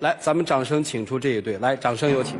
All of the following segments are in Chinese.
来，咱们掌声请出这一对，来，掌声有请。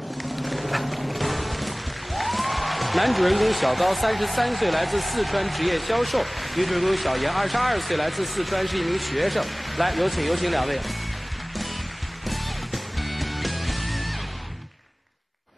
男主人公小高三十三岁，来自四川，职业销售；女主人公小严二十二岁，来自四川，是一名学生。来，有请，有请两位。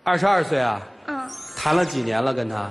二十二岁啊？嗯，谈了几年了？跟他？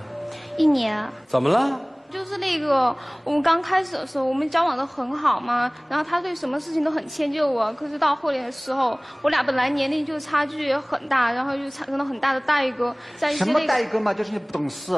一年。怎么了？就是那个，我们刚开始的时候，我们交往的很好嘛，然后他对什么事情都很迁就我。可是到后来的时候，我俩本来年龄就差距很大，然后就产生了很大的代沟，在一些什么代沟嘛？就是你不懂事。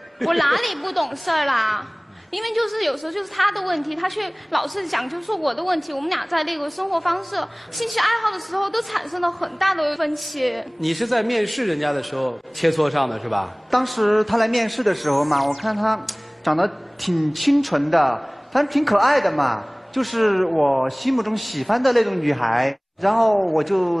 我哪里不懂事儿啦？因为就是有时候就是他的问题，他却老是讲就是我的问题。我们俩在那个生活方式、兴趣爱好的时候都产生了很大的分歧。你是在面试人家的时候切磋上的是吧？当时他来面试的时候嘛，我看他。长得挺清纯的，反正挺可爱的嘛，就是我心目中喜欢的那种女孩。然后我就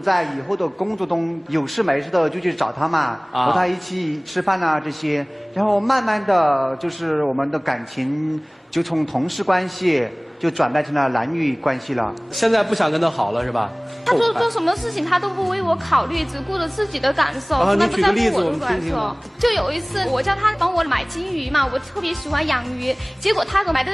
在以后的工作中有事没事的就去找她嘛，和她一起吃饭啊这些。然后慢慢的就是我们的感情就从同事关系就转变成了男女关系了。现在不想跟她好了是吧？他做做什么事情，他都不为我考虑，只顾着自己的感受，从来不在乎我的感受。就有一次，我叫他帮我买金鱼嘛，我特别喜欢养鱼，结果他给我买的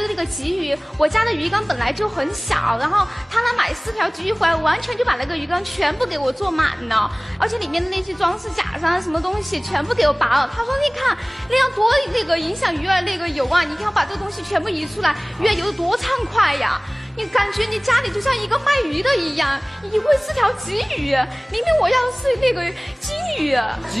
那个鲫鱼，我家的鱼缸本来就很小，然后他来买四条鲫鱼回来，完全就把那个鱼缸全部给我做满了，而且里面的那些装饰甲上什么东西全部给我拔了。他说：“你看那样多那个影响鱼儿那个游啊，你看我把这个东西全部移出来，鱼儿游得多畅快呀。”你感觉你家里就像一个卖鱼的一样，你会是条鲫鱼，明明我要的是那个金鱼。鲫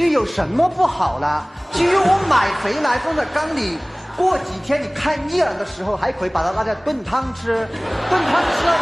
鱼有什么不好呢？鲫鱼我买回来放在缸里。过几天你看腻了的时候，还可以把它拿来炖汤吃，炖汤吃了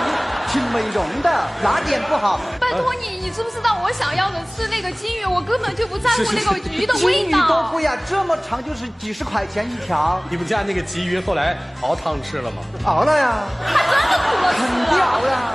挺美容的，哪点不好？拜托你，你知不知道我想要的是那个金鱼，我根本就不在乎那个鱼的味道。金鱼多贵呀，这么长就是几十块钱一条。你们家那个鲫鱼后来熬汤吃了吗？熬了呀。还真的苦了。肯定熬呀，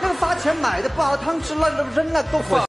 那个花钱买的不熬汤吃了，那扔了多贵。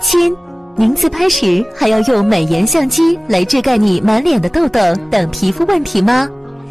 亲。您自拍时还要用美颜相机来遮盖你满脸的痘痘等皮肤问题吗？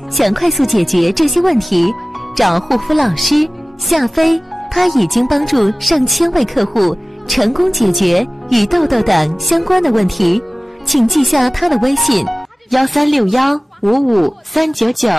想快速解决这些问题，找护肤老师夏飞，他已经帮助上千位客户成功解决与痘痘等相关的问题，请记下他的微信：幺三六幺五五三九九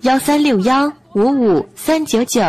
幺三六幺五五三九九。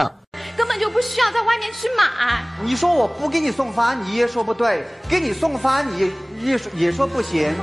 根本就不需要在外面去买。你说我不给你送花，你也说不对；给你送花，你也说也说不行。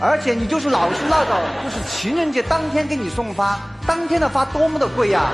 而且你就是老是闹着，就是情人节当天给你送花，当天的花多么的贵呀！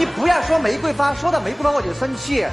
你不要说玫瑰花，说到玫瑰花我就生气。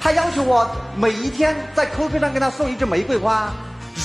他要求我每一天在 QQ 上给他送一支玫瑰花，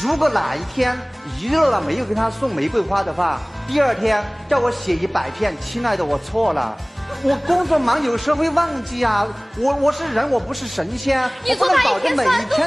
如果哪一天遗漏了没有给他送玫瑰花的话，第二天叫我写一百篇。亲爱的，我错了。我工作忙，有时候会忘记啊。我我是人，我不是神仙。你说他一天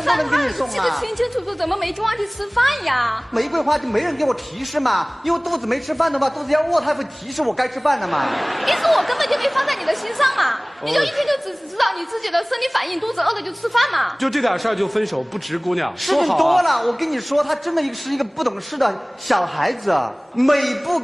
三顿饭，他记得清清楚楚，怎么没忘记吃饭呀？玫瑰花就没人给我提示嘛，因为肚子没吃饭的话，肚子要饿，他会提示我该吃饭的嘛。意思我根本就没放在你的心上嘛，你就一天就只知道你自己的生理反应，肚子饿了就吃饭嘛。就这点事儿就分手不值，姑娘。事情多了，我跟你说，他真的是一个不懂事的小孩子，每部。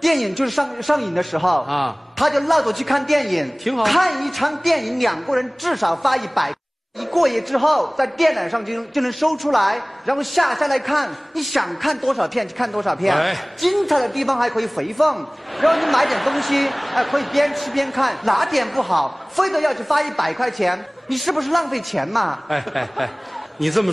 电影就是上上映的时候啊，他就闹着去看电影，挺好。看一场电影，两个人至少花一百，一过夜之后，在电脑上就就能收出来，然后下下来看，你想看多少片就看多少片，精彩的地方还可以回放，然后你买点东西，哎，可以边吃边看，哪点不好，非得要去花一百块钱，你是不是浪费钱嘛？哎哎哎，你这么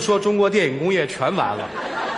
说，中国电影工业全完了，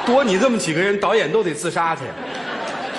多你这么几个人，导演都得自杀去。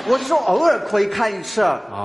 我是说，偶尔可以看一次。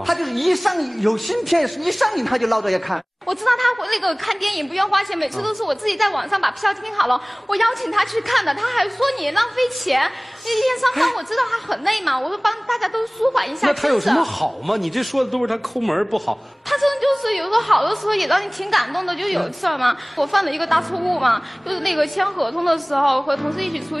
他就是一上有新片，一上映他就闹着要看。我知道他那个看电影不用花钱，每次都是我自己在网上把票订好了，我邀请他去看的，他还说你浪费钱。那天上班我知道他很累嘛，我说帮大家都舒缓一下。那他有什么好吗？你这说的都是他抠门不好。他真的就是有时候好的时候也让你挺感动的，就有一次嘛，我犯了一个大错误嘛，就是那个签合同的时候和同事一起出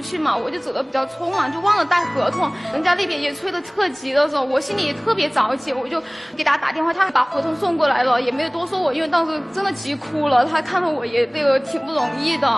去嘛，我就走的比较匆忙，就忘了带合同。人家那边也催的特急的时候，我心里也特别着急，我就给他打电话，他还把合同送过来了，也没有多说我，因为当时真的急哭了，他看到我也那个挺不容易的。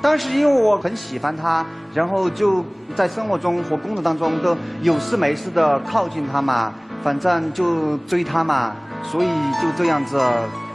当时因为我很喜欢他，然后就在生活中和工作当中都有事没事的靠近他嘛，反正就追他嘛。所以就这样子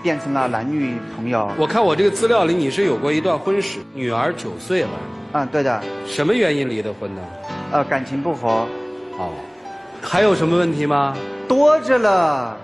变成了男女朋友。我看我这个资料里你是有过一段婚史，女儿九岁了。嗯，对的。什么原因离的婚呢？呃，感情不和。哦，还有什么问题吗？多着了。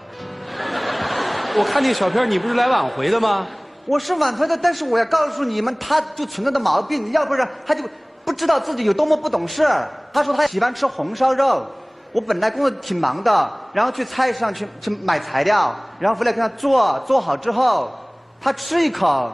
我看那小片，你不是来挽回的吗？我是挽回的，但是我要告诉你们，他就存在的毛病，要不然他就不知道自己有多么不懂事。他说他喜欢吃红烧肉，我本来工作挺忙的，然后去菜市场去去买材料，然后回来跟他做，做好之后，他吃一口，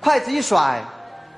筷子一甩，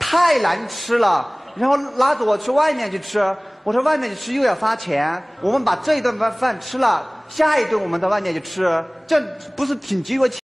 太难吃了，然后拉着我去外面去吃。我说外面去吃又要花钱，我们把这一顿饭饭吃了，下一顿我们到外面去吃，这不是挺节约钱？